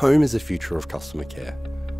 Home is the future of customer care,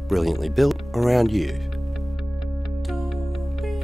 brilliantly built around you.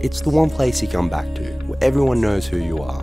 It's the one place you come back to where everyone knows who you are,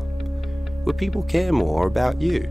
where people care more about you.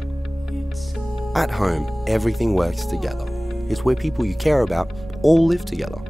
At home, everything works together. It's where people you care about all live together,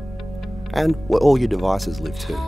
and where all your devices live too.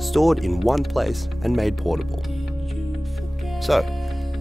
Stored in one place and made portable. So,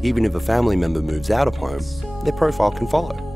even if a family member moves out of home, their profile can follow.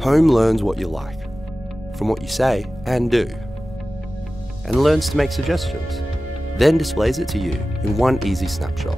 Home learns what you like, from what you say and do, and learns to make suggestions, then displays it to you in one easy snapshot.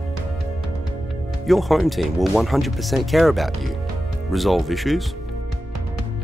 Your home team will 100% care about you, resolve issues,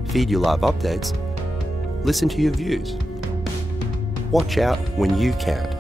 feed you live updates, listen to your views, watch out when you can't,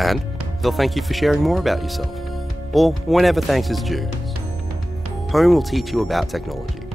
and they'll thank you for sharing more about yourself, or whenever thanks is due. Home will teach you about technology.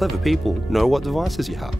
Clever people know what devices you have,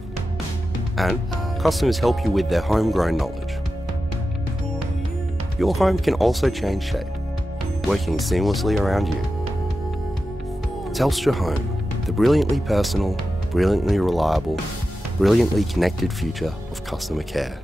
and customers help you with their homegrown knowledge. Your home can also change shape, working seamlessly around you. Telstra Home, the brilliantly personal, brilliantly reliable, brilliantly connected future of customer care.